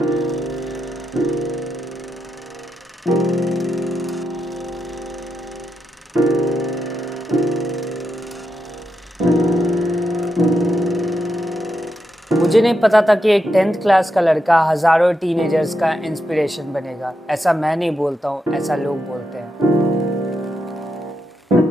मुझे नहीं पता था कि एक टेंथ क्लास का लड़का हज़ारों टीनेजर्स का इंस्पिरेशन बनेगा। ऐसा मैं नहीं बोलता हूँ, ऐसा लोग बोलते हैं।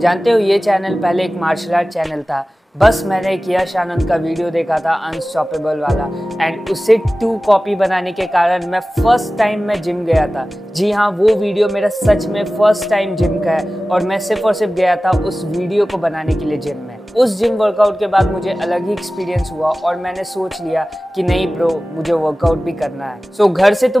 जानते हो, ये चैनल पहले एक मार्शल आर्ट चैनल था। बस मैंने एक यश आनंद का वीडियो देखा था अनस्टॉपेबल वाला। एंड उससे टू कॉपी बनाने के कारण मैं फ़र्स्ट टाइम मैं जिम गया था। जी हाँ वो वीडियो मेरा सच में फ़र्स्ट टाइम जिम का है और मैं सिर्फ़ और सिर्फ़ गया था उस वीडियो को बनाने के लिए जिम में। उस जिम वर्कआउट के बाद मुझे अलग ही एक्सपीरियंस हुआ और मैंने सोच लिया कि नहीं ब्रो मुझे वर्कआउट भी करना है। सो so, घर से तो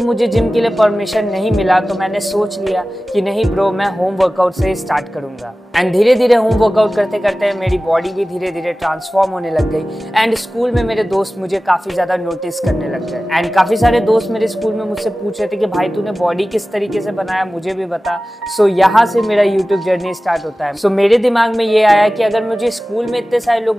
मुझे जिम के लिए परमिशन नहीं मिला तो मैंने सोच लिया कि नहीं ब्रो मैं होम वर्कआउट से स्टार्ट करूँगा। एंड धीरे धीरे होम वर्कआउट करते करते मेरी बॉडी भी धीरे धीरे ट्रांसफॉर्म होने लग गई। एंड स्कूल में मेरे दोस्त मुझे काफ़ी ज़्यादा नोटिस करने लग गए। एंड काफ़ी सारे दोस्त मेरे स्कूल में मुझसे पूछ रहे थे कि भाई तूने बॉडी किस तरीके से बनाया? मुझे भी बता। सो so, यहाँ से मेरा यूट्यूब जर्नी स्टार्ट होता है। सो so, मेरे दिमाग में ये आया कि अगर मुझे स्कूल में इतने सारे लोग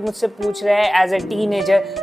मुझसे पूछ रहे हैं एज ए टीन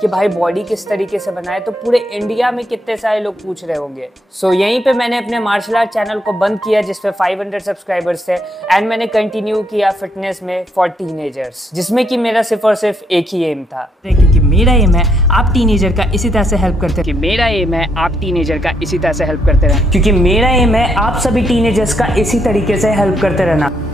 कि भाई बॉडी किस तरीके से बनाए तो पूरे इंडिया में कितने सारे लोग पूछ रहे होंगे। सो so, यहीं पे मैंने अपने मार्शल आर्ट चैनल को बंद किया जिसपे 500 सब्सक्राइबर्स थे। एंड मैंने कंटिन्यू किया फिटनेस में फॉर टीनेजर्स जिसमें कि मेरा सिर्फ़ और सिर्फ़ एक ही एम था। क्योंकि मेरा एम है आप टीनेजर का इसी तरह से हेल्प करते कि मेरा एम है आप टीनेजर का इसी तरह से हेल्प करते रहना क्योंकि मेरा एम है आप सभी टीनेजर्स का इसी तरीके से हेल्प करते रहना।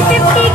So.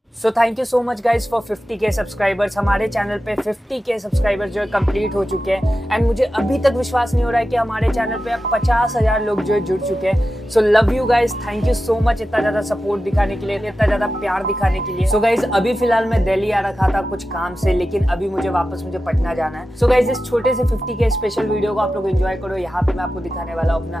Thank you so much guys for 50 के सब्सक्राइबर्स हमारे चैनल पे 50 के सब्सक्राइबर्स जो है कंप्लीट हो चुके हैं। एंड मुझे अभी तक विश्वास नहीं हो रहा है कि हमारे चैनल पे अब पचास हज़ार लोग जो है जुड़ चुके हैं। So love you guys thank you so much इतना ज़्यादा सपोर्ट दिखाने के लिए, इतना ज़्यादा प्यार दिखाने के लिए। सो so गाइज़ अभी फ़िलहाल मैं दिल्ली आ रखा था कुछ काम से, लेकिन अभी मुझे वापस मुझे पटना जाना है। सो so गाइज़ इस छोटे से फिफ्टी के स्पेशल वीडियो को आप लोग इन्जॉय करो। यहाँ पे मैं आपको दिखाने वाला हूँ अपना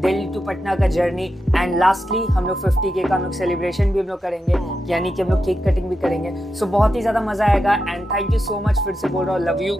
दिल्ली टू पटना का जर्नी एंड लास्टली हम लोग फिफ्टी के का हम लोग सेलिब्रेशन भी हम लोग करेंगे। यानी कि हम लोग केक कटिंग भी करेंगे। सो so, बहुत ही ज़्यादा मज़ा आएगा and thank you so much फिर से बोल रहा हूँ लव यू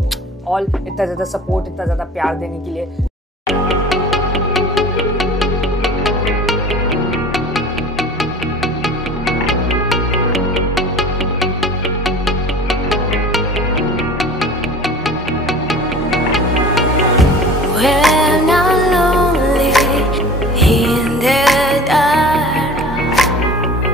ऑल इतना ज़्यादा सपोर्ट इतना ज़्यादा प्यार देने के लिए।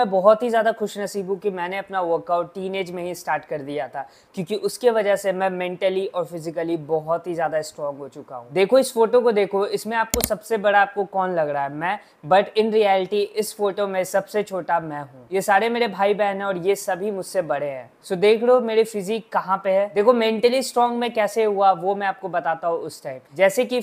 मैं बहुत ही ज़्यादा खुश नसीब हूँ कि मैंने अपना वर्कआउट टीन में ही स्टार्ट कर दिया था, क्योंकि उसके वजह से मैं मेंटली और फिजिकली बहुत ही ज़्यादा स्ट्रॉन्ग हो चुका हूँ। देखो, इस फ़ोटो को देखो, इसमें आपको सबसे बड़ा आपको कौन लग रहा है? मैं बट इन रियलिटी इस फ़ोटो में सबसे छोटा मैं हूँ। ये सारे मेरे भाई बहन है और ये सभी मुझसे बड़े हैं। सो देख लो, मेरे फिजिक कहाँ पे है? देखो मेंटली स्ट्रॉन्ग में कैसे हुआ, वो मैं आपको बताता हूँ उस टाइम जैसे कि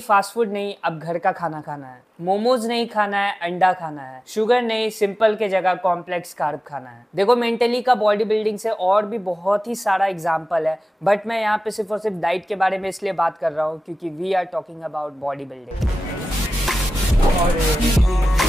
फास्ट फ़ूड नहीं, अब घर का खाना खाना है। मोमोज नहीं खाना है, अंडा खाना है। शुगर नहीं सिंपल के जगह कॉम्प्लेक्स कार्ब खाना है। देखो मेंटली का बॉडी बिल्डिंग से और भी बहुत ही सारा एग्ज़ाम्पल है बट मैं यहाँ पे सिर्फ़ और सिर्फ़ डाइट के बारे में इसलिए बात कर रहा हूँ क्योंकि we are talking about body building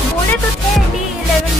बोले तो थे डी इलेवन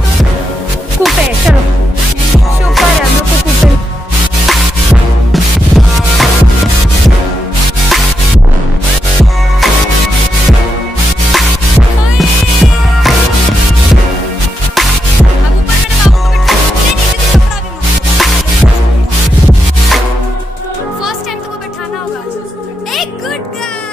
तो कूपे चलो।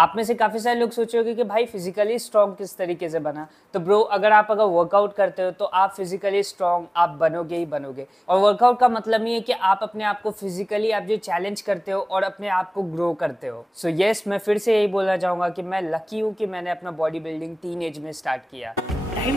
आप में से काफ़ी सारे लोग सोचे होंगे कि भाई फिजिकली स्ट्रॉन्ग किस तरीके से बना। तो ब्रो अगर आप अगर वर्कआउट करते हो तो आप फिजिकली स्ट्रॉन्ग आप बनोगे ही बनोगे। और वर्कआउट का मतलब ये है कि आप अपने आप को फिजिकली आप जो चैलेंज करते हो और अपने आप को ग्रो करते हो। सो so, येस yes, मैं फिर से यही बोलना चाहूँगा कि मैं लकी हूँ कि मैंने अपना बॉडी बिल्डिंग टीन एज में स्टार्ट किया। I'm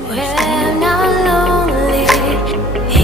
lonely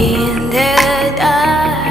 in the dark,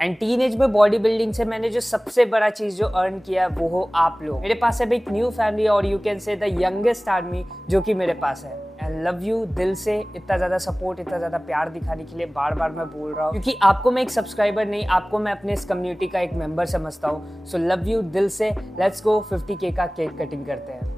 and teenage में बॉडी बिल्डिंग से मैंने जो सबसे बड़ा चीज़ जो अर्न किया है वो हो आप लोग। मेरे पास अब एक न्यू फैमिली और you can say the youngest army जो कि मेरे पास है। एंड लव यू दिल से इतना ज़्यादा सपोर्ट इतना ज़्यादा प्यार दिखाने के लिए बार बार मैं बोल रहा हूँ। क्योंकि आपको मैं एक सब्सक्राइबर नहीं, आपको मैं अपने इस कम्युनिटी का एक मेंबर समझता हूँ। सो लव यू दिल से। लेट्स गो 50 के का केक कटिंग करते हैं।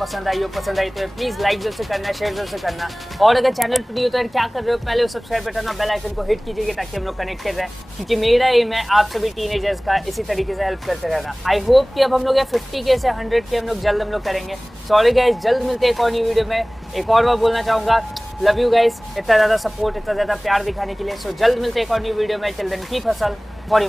पसंद आई हो, पसंद आई तो प्लीज़ लाइक ज़रूर से करना शेयर ज़रूर से करना। और अगर चैनल पर नहीं हो तो यार क्या कर रहे हो? पहले वो सब्सक्राइब बटन और बेल आइकन को हिट कीजिएगा ताकि हम लोग कनेक्टेड रहें क्योंकि मेरा एम है आप सभी टीनेजर्स का इसी तरीके से हेल्प करते रहना। आई होप कि अब हम लोग फिफ्टी के से हंड्रेड के हम लोग जल्द हम लोग करेंगे। सॉरी गाइस जल्द मिलते एक और न्यू वीडियो में। एक और बार बोलना चाहूँगा लव यू गाइज़ इतना ज़्यादा सपोर्ट इतना ज़्यादा प्यार दिखाने के लिए। सो जल्द मिलते एक और न्यू वीडियो में। चिल्ड्रन की फ़सल बॉडी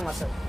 मसल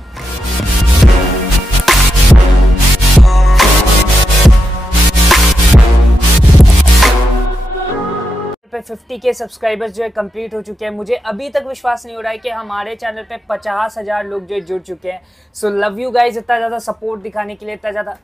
50 के सब्सक्राइबर्स जो है कंप्लीट हो चुके हैं। मुझे अभी तक विश्वास नहीं हो रहा है कि हमारे चैनल पे पचास हज़ार लोग जो है जुड़ चुके हैं। सो लव यू गाइज़ इतना ज़्यादा सपोर्ट दिखाने के लिए, इतना ज़्यादा